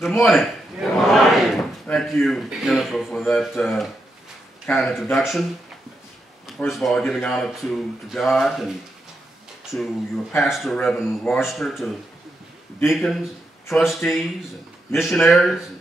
Good morning. Good morning. Thank you, Jennifer, for that uh, kind introduction. First of all, giving honor to, to God and to your pastor, Reverend Royster, to deacons, trustees, and missionaries, and,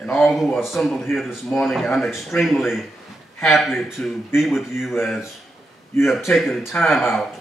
and all who are assembled here this morning. I'm extremely happy to be with you as you have taken time out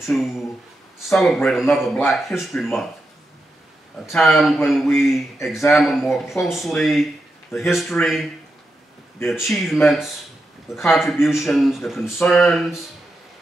to celebrate another Black History Month a time when we examine more closely the history, the achievements, the contributions, the concerns,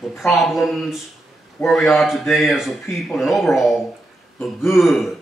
the problems, where we are today as a people, and overall, the good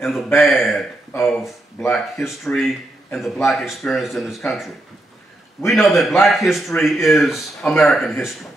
and the bad of black history and the black experience in this country. We know that black history is American history.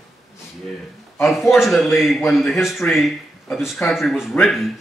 Yeah. Unfortunately, when the history of this country was written,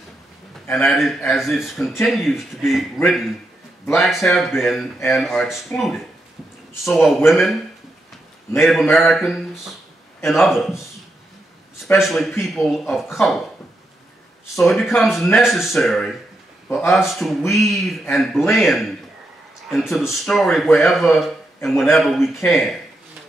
and as it continues to be written, blacks have been and are excluded. So are women, Native Americans, and others, especially people of color. So it becomes necessary for us to weave and blend into the story wherever and whenever we can,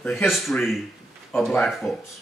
the history of black folks.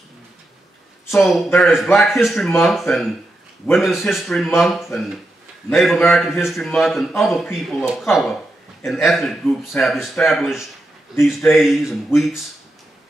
So there is Black History Month and Women's History Month and Native American History Month and other people of color and ethnic groups have established these days and weeks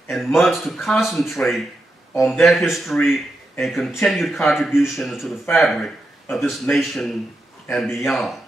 and months to concentrate on their history and continued contributions to the fabric of this nation and beyond.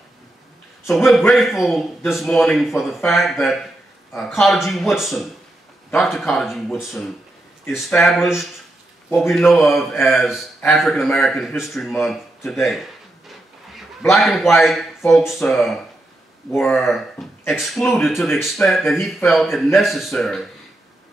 So we're grateful this morning for the fact that uh, Carter G. Woodson, Dr. Carter G. Woodson, established what we know of as African American History Month today. Black and white folks uh, were excluded to the extent that he felt it necessary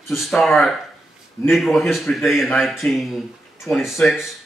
to start Negro History Day in 1926.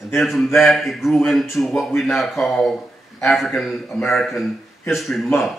And then from that, it grew into what we now call African American History Month.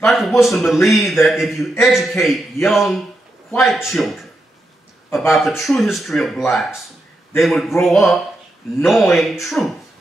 Dr. Woodson believed that if you educate young white children about the true history of blacks, they would grow up knowing truth.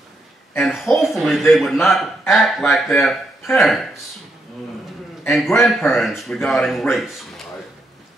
And hopefully they would not act like their parents mm. and grandparents regarding race.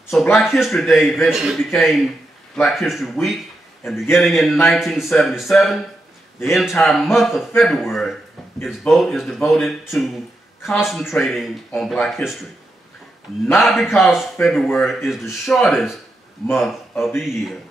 So Black History Day eventually became Black History Week, and beginning in 1977, the entire month of February is, vote, is devoted to concentrating on black history. Not because February is the shortest month of the year.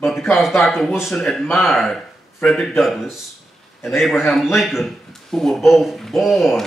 But because Dr. Woodson admired Frederick Douglass and Abraham Lincoln, who were both born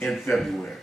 in February.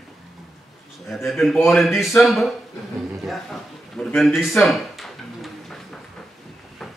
So had they been born in December, would have been December.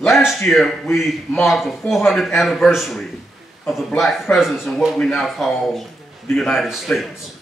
Last year, we marked the 400th anniversary of the black presence in what we now call the United States.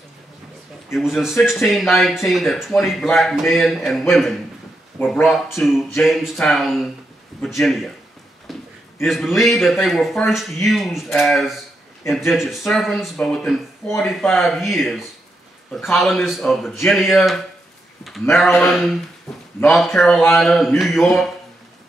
It was in 1619 that 20 black men and women were brought to Jamestown, Virginia. It is believed that they were first used as indentured servants, but within 45 years, the colonists of Virginia, Maryland, North Carolina, New York,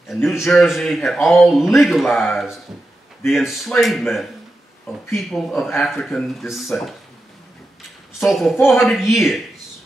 and New Jersey had all legalized the enslavement of people of African descent. So for 400 years,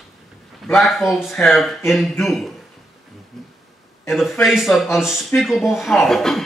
black folks have endured in the face of unspeakable horror,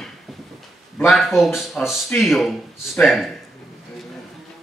black folks are still standing.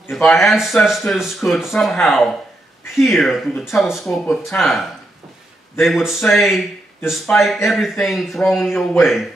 If our ancestors could somehow peer through the telescope of time, they would say, despite everything thrown your way,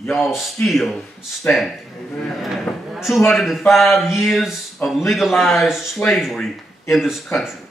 y'all still standing. Amen. 205 years of legalized slavery in this country.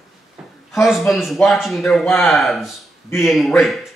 Husbands watching their wives being raped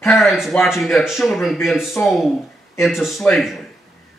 parents watching their children being sold into slavery,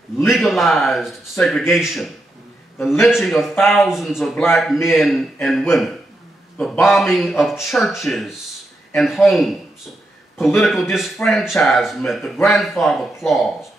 legalized segregation, the lynching of thousands of black men and women, the bombing of churches and homes, political disfranchisement, the grandfather clause,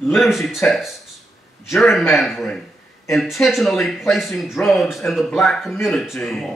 literacy tests, gerrymandering, intentionally placing drugs in the black community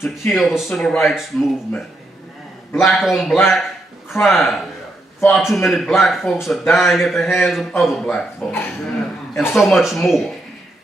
to kill the civil rights movement, black on black crime. Far too many black folks are dying at the hands of other black folks. And so much more.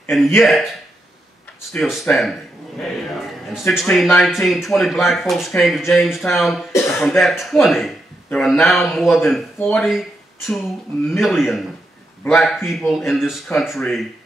And yet, still standing. In 1619, 20 black folks came to Jamestown, and from that 20, there are now more than 42 million black people in this country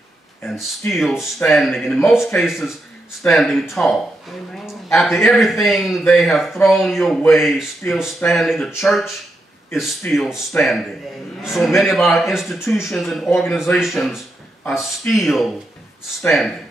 and still standing, and in most cases, standing tall. Amen. After everything they have thrown your way, still standing, the church is still standing. Amen. So many of our institutions and organizations are still standing.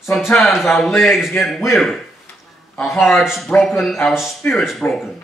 Sometimes our legs get weary, our hearts broken, our spirits broken,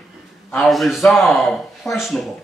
our resolve questionable.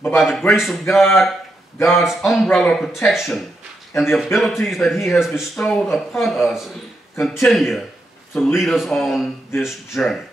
But by the grace of God, God's umbrella protection, and the abilities that he has bestowed upon us continue to lead us on this journey.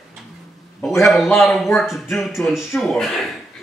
But we have a lot of work to do to ensure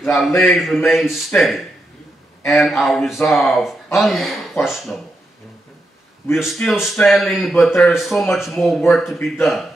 that our legs remain steady and our resolve unquestionable. We are still standing, but there is so much more work to be done.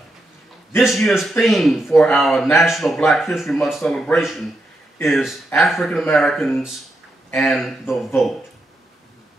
This year's theme for our National Black History Month celebration is African Americans and the Vote.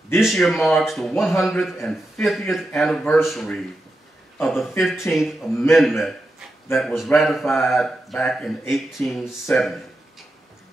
This year marks the 150th anniversary of the 15th Amendment that was ratified back in 1870,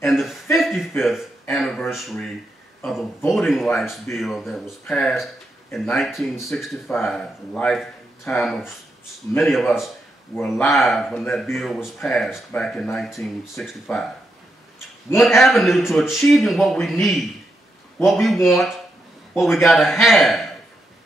and the 55th anniversary of the Voting Rights Bill that was passed in 1965, the lifetime of many of us were alive when that bill was passed back in 1965. One avenue to achieving what we need, what we want, what we got to have,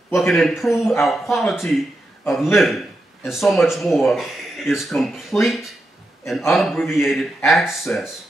what can improve our quality of living, and so much more is complete and unabbreviated access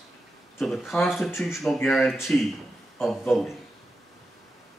to the constitutional guarantee of voting.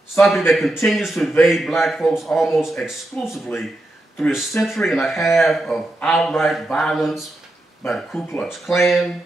Something that continues to evade black folks almost exclusively through a century and a half of outright violence by the Ku Klux Klan,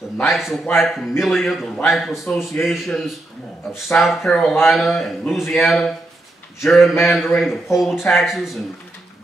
the Knights of White Camellia, the Rifle Associations of South Carolina and Louisiana, gerrymandering, the poll taxes, and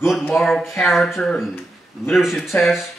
good moral character and literacy tests,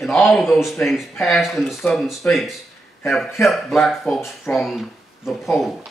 and all of those things passed in the southern states have kept black folks from the polls.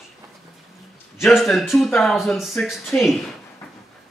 Just in 2016,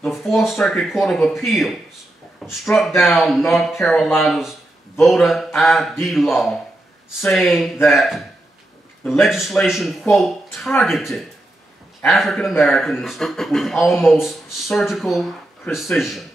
the Fourth Circuit Court of Appeals struck down North Carolina's voter ID law saying that the legislation, quote, targeted African Americans with almost surgical precision,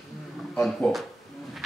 unquote.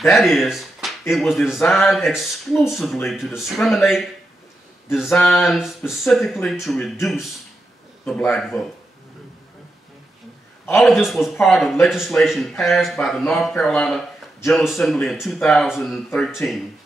That is, it was designed exclusively to discriminate, designed specifically to reduce the black vote. All of this was part of legislation passed by the North Carolina General Assembly in 2013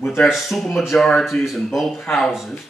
with their supermajorities in both houses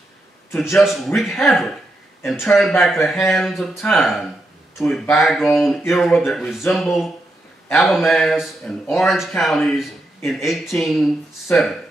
to just wreak havoc and turn back the hands of time to a bygone era that resembled Alamance and Orange counties in 1870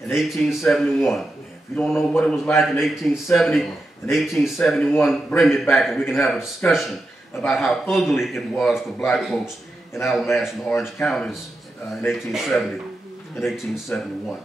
and 1871. If you don't know what it was like in 1870 and 1871, bring it back and we can have a discussion about how ugly it was for black folks in Alamance and Orange counties uh, in 1870 and 1871.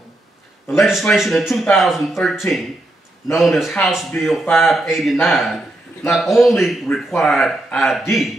The legislation in 2013, known as House Bill 589, not only required ID,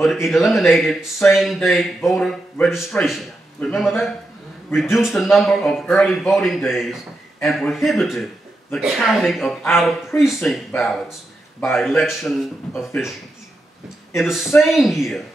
but it eliminated same-day voter registration. Remember that? Reduced the number of early voting days and prohibited the counting of out-of-precinct ballots by election officials. In the same year,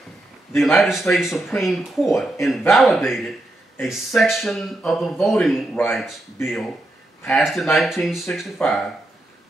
the United States Supreme Court invalidated a section of the Voting Rights Bill passed in 1965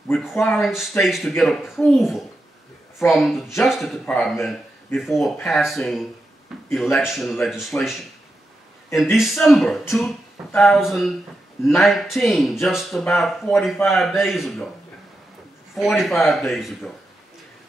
requiring states to get approval from the Justice Department before passing election legislation. In December 2019, just about 45 days ago, 45 days ago,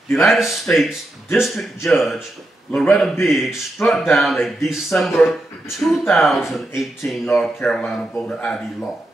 the United States District Judge Loretta Biggs struck down a December 2018 North Carolina voter ID law.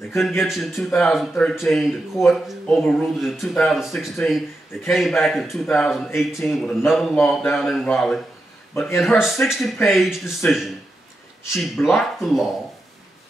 They couldn't get you in 2013. The court overruled it in 2016. They came back in 2018 with another law down in Raleigh. But in her 60-page decision, she blocked the law,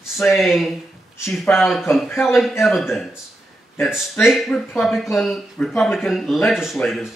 saying she found compelling evidence that state Republican, Republican legislators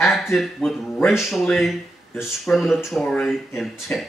acted with racially discriminatory intent.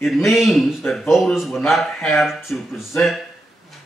It means that voters will not have to present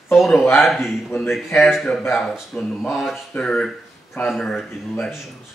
photo ID when they cast their ballots during the March 3rd primary elections.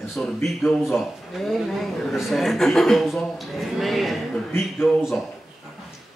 And so the beat goes on. Amen. The saying, the beat goes on. Amen. The beat goes on.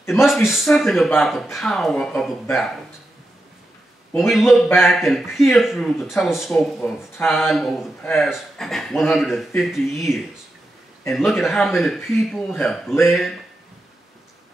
It must be something about the power of the ballot. When we look back and peer through the telescope of time over the past 150 years and look at how many people have bled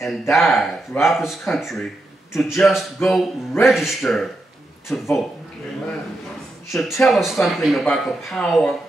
and died throughout this country to just go register to vote Amen. should tell us something about the power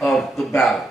of the ballot.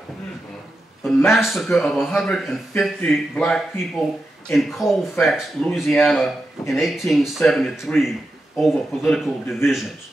The massacre of 150 black people in Colfax, Louisiana in 1873 over political divisions.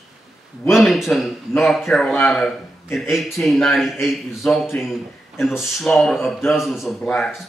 Wilmington, North Carolina in 1898 resulting in the slaughter of dozens of blacks,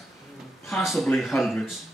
possibly hundreds.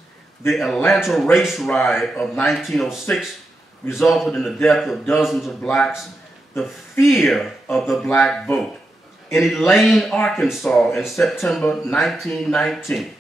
The Atlanta race riot of 1906 resulted in the death of dozens of blacks. The fear of the black vote. In Elaine, Arkansas in September 1919,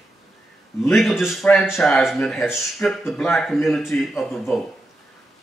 legal disfranchisement had stripped the black community of the vote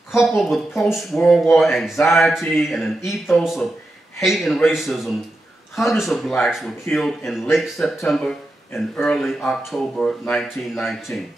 coupled with post-World War anxiety and an ethos of hate and racism, hundreds of blacks were killed in late September and early October 1919.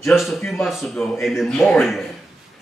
Just a few months ago, a memorial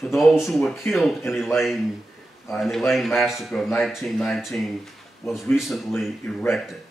to those who were killed in Elaine, uh, in the Elaine massacre of 1919 was recently erected.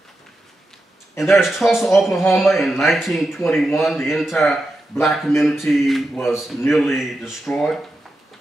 And there's Tulsa, Oklahoma in 1921. The entire black community was nearly destroyed.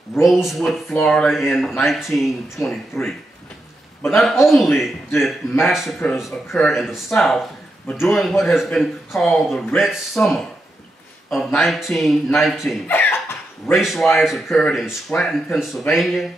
Rosewood, Florida in 1923. But not only did massacres occur in the South, but during what has been called the Red Summer of 1919, race riots occurred in Scranton, Pennsylvania,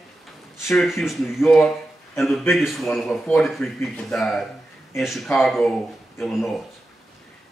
Syracuse, New York, and the biggest one where 43 people died in Chicago, Illinois.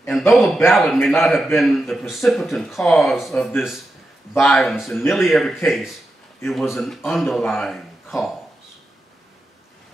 And though the ballot may not have been the precipitant cause of this violence, in nearly every case, it was an underlying cause.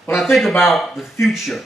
When I think about the future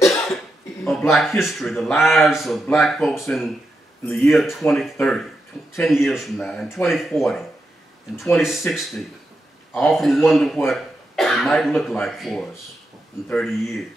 of black history, the lives of black folks in, in the year 2030, 10 years from now, in 2040, in 2060, I often wonder what it might look like for us in 30 years.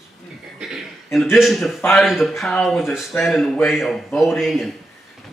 In addition to fighting the powers that stand in the way of voting and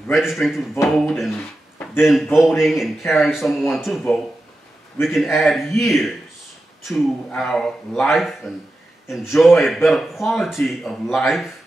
registering to vote and then voting and carrying someone to vote, we can add years to our life and enjoy a better quality of life.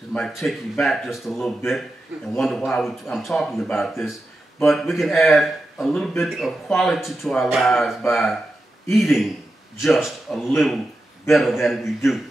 it might take you back just a little bit and wonder why we, I'm talking about this. But we can add a little bit of quality to our lives by eating just a little better than we do.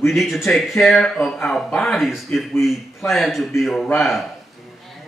We need to take care of our bodies if we plan to be around.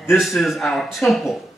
This is our temple.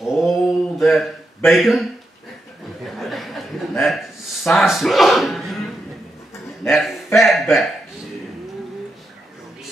Oh, that bacon, and that sausage, and that fat back,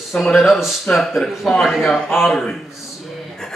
some of that other stuff that are clogging our arteries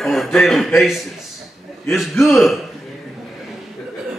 on a daily basis is good,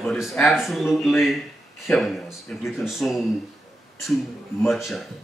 but it's absolutely killing us if we consume too much of it.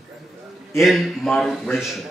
In moderation.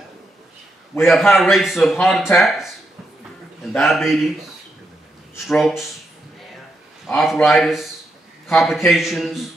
We have high rates of heart attacks and diabetes, strokes, arthritis, complications,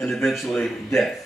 and eventually death.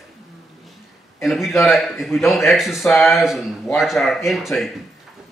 And if we, gotta, if we don't exercise and watch our intake,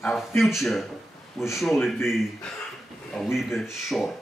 our future will surely be a wee bit short.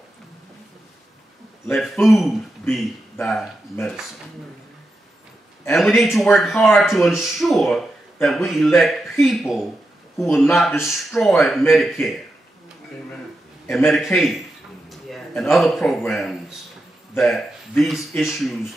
Let food be thy medicine. And we need to work hard to ensure that we elect people who will not destroy Medicare. Amen and Medicaid and other programs that these issues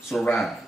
surround.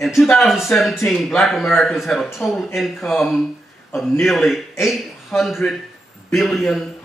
In 2017, black Americans had a total income of nearly $800 billion.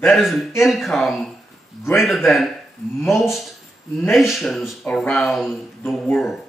That is an income greater than most nations around the world.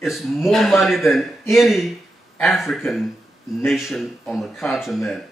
It's more money than any African nation on the continent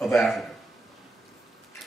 of Africa.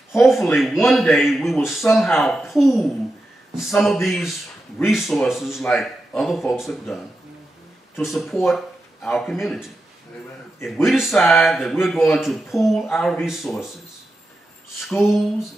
Hopefully, one day we will somehow pool some of these resources like other folks have done to support our community. Amen. If we decide that we're going to pool our resources, schools,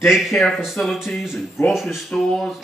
daycare facilities, and grocery stores,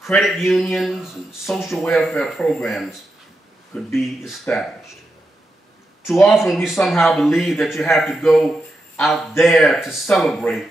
credit unions, and social welfare programs could be established. Too often we somehow believe that you have to go out there to celebrate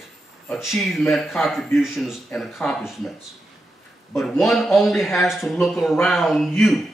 achievement, contributions, and accomplishments. But one only has to look around you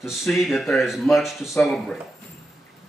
to see that there is much to celebrate.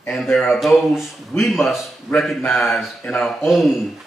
And there are those we must recognize in our own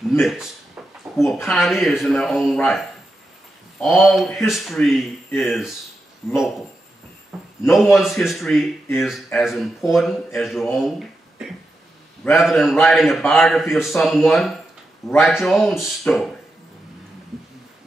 midst who are pioneers in their own right. All history is local. No one's history is as important as your own. Rather than writing a biography of someone, write your own story.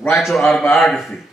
Write your autobiography.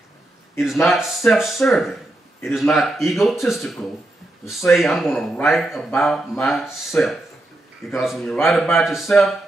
It is not self-serving. It is not egotistical to say, I'm going to write about myself. Because when you write about yourself,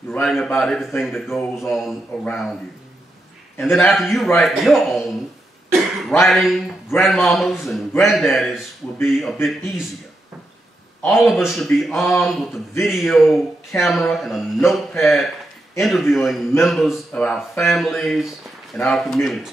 you're writing about everything that goes on around you. And then after you write your own, writing grandmamas and granddaddies will be a bit easier. All of us should be armed with a video camera and a notepad interviewing members of our families and our communities.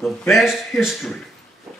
The best history,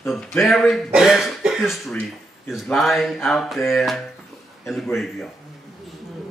the very best history is lying out there in the graveyard.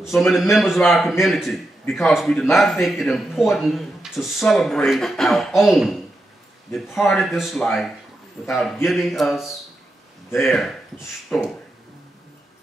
So many members of our community, because we do not think it important to celebrate our own, departed this life without giving us their story.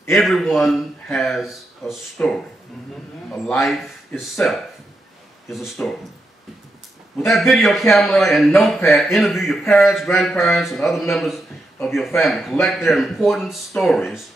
Everyone has a story. A life itself is a story. With that video camera and notepad, interview your parents, grandparents, and other members of your family. Collect their important stories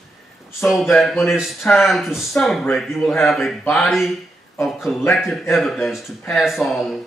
so that when it's time to celebrate, you will have a body of collected evidence to pass on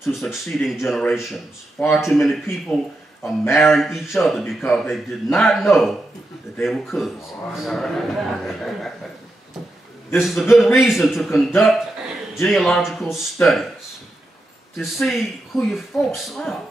to succeeding generations. Far too many people are marrying each other because they did not know that they were cousins. This is a good reason to conduct genealogical studies, to see who your folks are.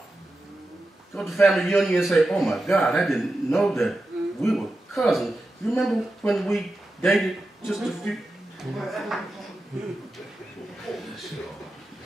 Go to family union and say, oh my God, I didn't know that we were cousins. You remember when we dated just a few?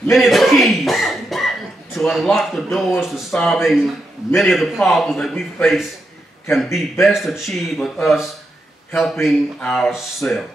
Many of the keys to unlock the doors to solving many of the problems that we face can be best achieved with us helping ourselves.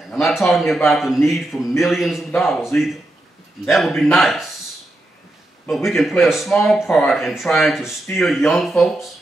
And I'm not talking about the need for millions of dollars either. That would be nice. But we can play a small part in trying to steer young folks,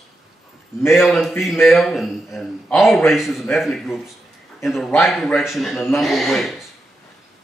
male and female, and, and all races and ethnic groups in the right direction in a number of ways.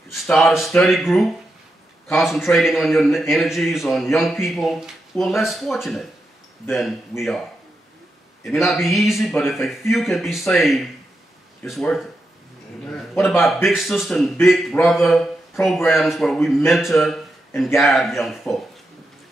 Start a study group concentrating on your energies on young people who are less fortunate than we are. It may not be easy, but if a few can be saved, it's worth it. Amen. What about Big Sister and Big Brother programs where we mentor and guide young folk?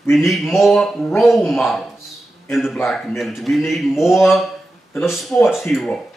We need more role models in the black community. We need more than a sports hero.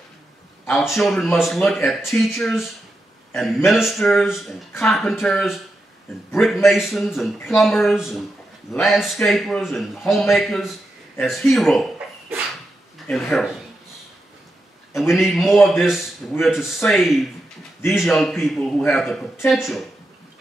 Our children must look at teachers and ministers and carpenters and brick masons and plumbers and landscapers and homemakers as heroes and heroines. And we need more of this if we are to save these young people who have the potential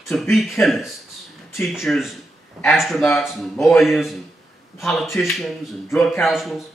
to be chemists, teachers, astronauts, and lawyers, and politicians, and drug counselors.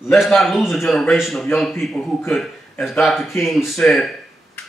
Let's not lose a generation of young people who could, as Dr. King said,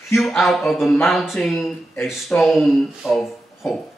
hew out of the mountain a stone of hope.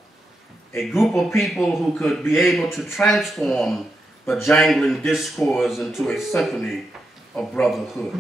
A group of people who could be able to transform the jangling discords into a symphony of brotherhood.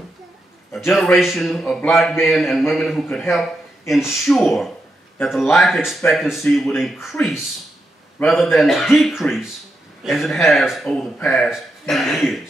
A generation of black men and women who could help ensure that the life expectancy would increase rather than decrease as it has over the past few years.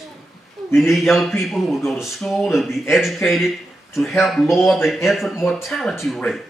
We need young people who will go to school and be educated to help lower the infant mortality rate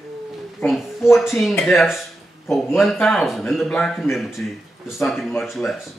from 14 deaths per 1,000 in the black community to something much less.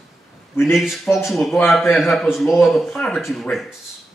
We need folks who will go out there and help us lower the poverty rates.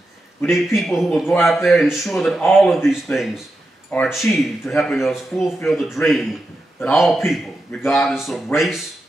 We need people who will go out there and ensure that all of these things are achieved to helping us fulfill the dream that all people, regardless of race,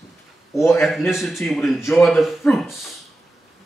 or ethnicity would enjoy the fruits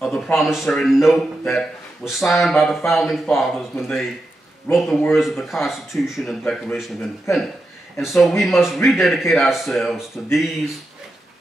of the promissory note that was signed by the founding fathers when they wrote the words of the Constitution and Declaration of Independence. And so we must rededicate ourselves to these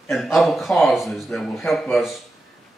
and other causes that will help us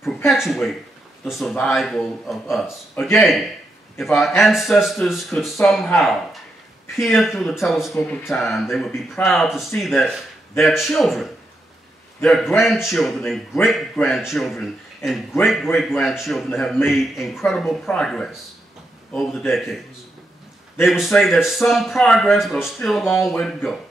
perpetuate the survival of us. Again, if our ancestors could somehow peer through the telescope of time, they would be proud to see that their children, their grandchildren and great-grandchildren and great-great-grandchildren have made incredible progress over the decades. They would say that some progress, but still a long way to go.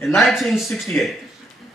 In 1968,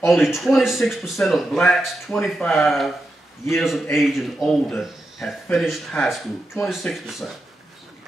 only 26% of blacks 25 years of age and older had finished high school, 26%.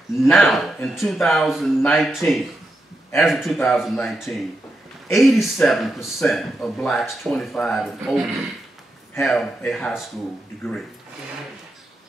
Now, in 2019, as of 2019, 87% of blacks 25 and older have a high school degree.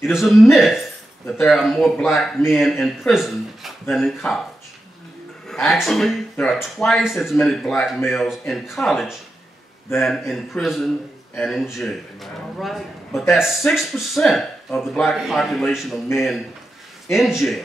It is a myth that there are more black men in prison than in college. Actually, there are twice as many black males in college than in prison and in jail. But that 6% of the black population of men in jail,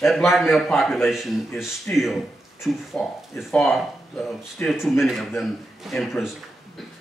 that black male population is still too far. It's far, uh, still too many of them in prison.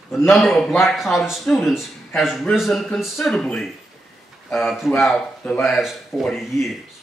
The number of black college students has risen considerably uh, throughout the last 40 years.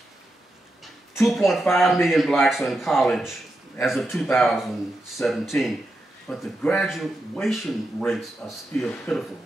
2.5 million blacks are in college as of 2017, but the graduation rates are still pitiful.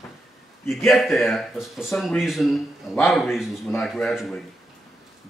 You get there, but for some reason, a lot of reasons, we're not graduating.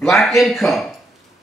Black income,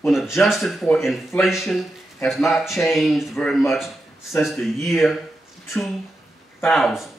when adjusted for inflation, has not changed very much since the year 2000.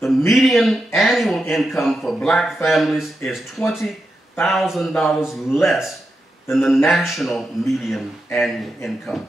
The median annual income for black families is $20,000 less than the national median annual income.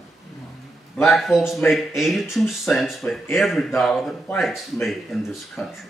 Black folks make 82 cents for every dollar that whites make in this country.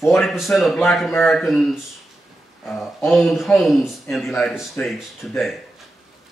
40% of black Americans uh, own homes in the United States today.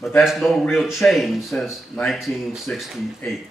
But that's no real change since 1968.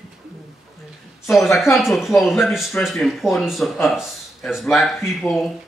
So as I come to a close, let me stress the importance of us as black people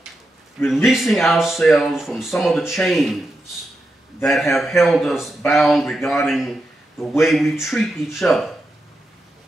releasing ourselves from some of the chains that have held us bound regarding the way we treat each other.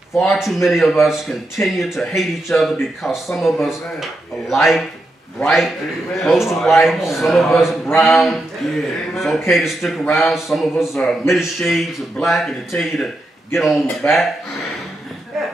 Far too many of us continue to hate each other because some of us are light, bright, close to white, some of us are brown. It's okay to stick around. Some of us are many shades of black and they tell you to get on the back.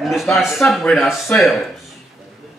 We must not separate ourselves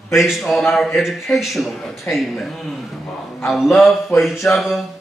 based on our educational attainment. Mm. Our love for each other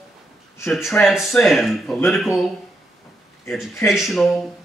should transcend political, educational,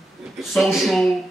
social,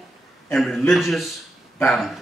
and religious boundaries.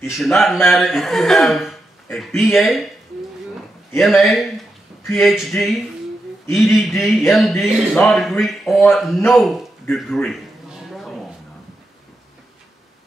It should not matter if you have a BA, MA, PhD, EDD, MD, law degree, or no degree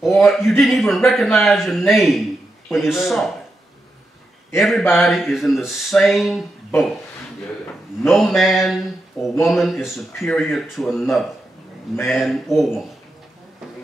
or you didn't even recognize your name when you saw it. Everybody is in the same boat. No man or woman is superior to another, man or woman.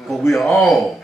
But we are all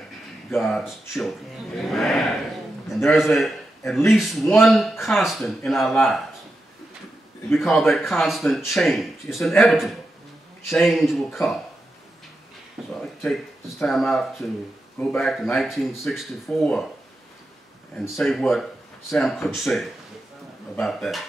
God's children. Amen. And there's a, at least one constant in our lives. We call that constant change. It's inevitable. Change will come. So I take this time out to go back to 1964 and say what Sam Cooke said about that.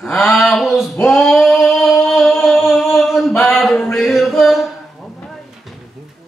I was born by the river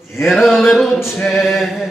in a little tent.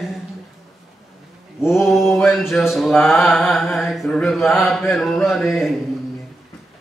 Oh, and just like the river, I've been running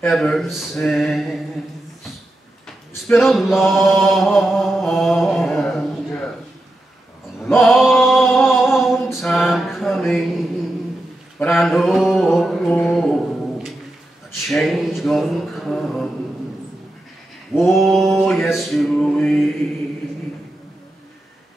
ever since. It's been a long a long time coming, but I know a change gonna come. Oh, yes, you will.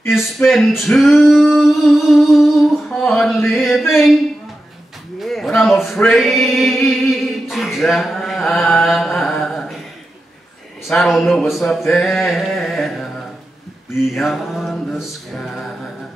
It's been too hard living, but I'm afraid to die. Cause I don't know what's up there beyond the sky.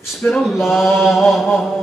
It's been a long,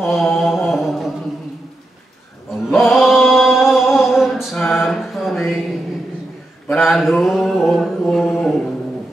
a long time coming, but I know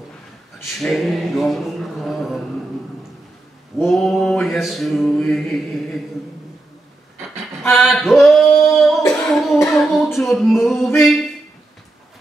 a change. Oh, yes, it will. I go to the movie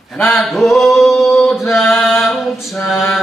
and I go downtown,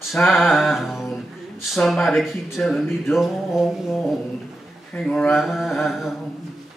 town. Somebody keep telling me don't hang around.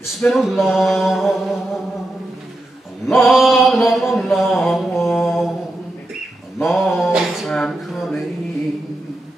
It's been a long, a long, long, long, a long time coming.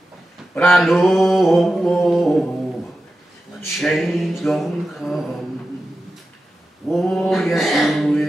But I know a change gonna come. Oh, yes, it will.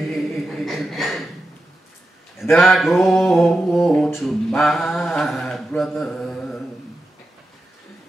And then I go to my brother.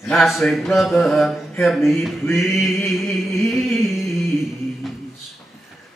And I say, brother, help me please.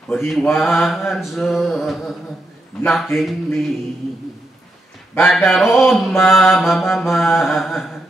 But he winds up knocking me back down on my, my, my, my,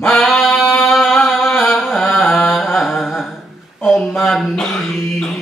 my, on my knees.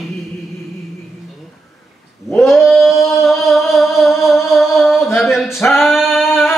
Whoa, there have been times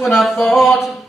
when I thought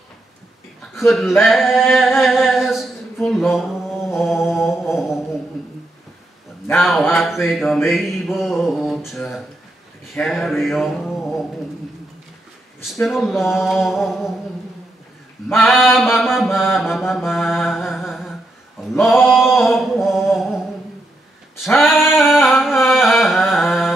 I couldn't last for long. But now I think I'm able to carry on. It's been a long, my, my, my, my, my, my, my, a long time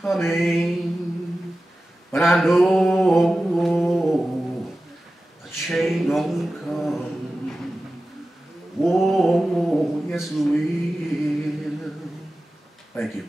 coming. But I know a change gonna come. Whoa, yes it will. Thank you.